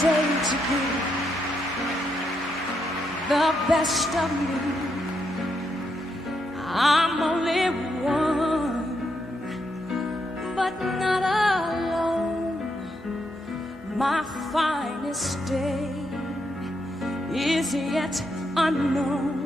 day to give the best of me. I'm only one, but not alone. My finest day is yet unknown.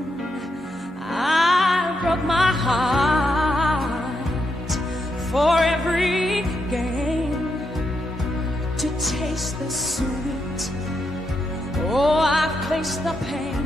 face the pain.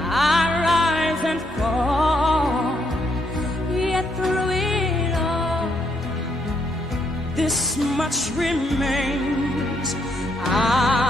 I rise and fall, yet through it all, this much remains. I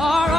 All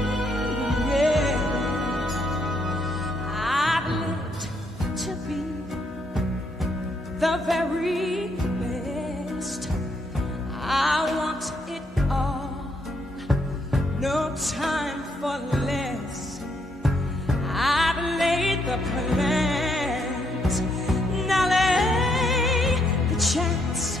Now lay the chance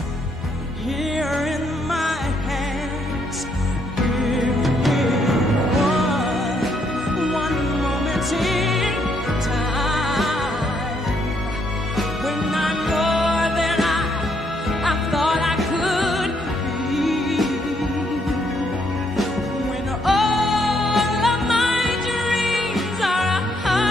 here in my hands. Give me one, one moment.